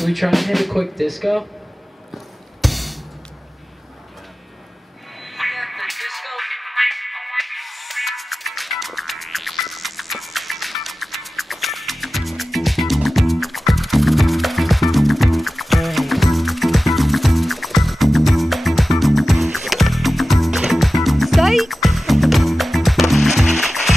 Should we try and hit a quick disco?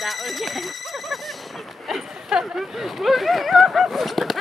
That one again.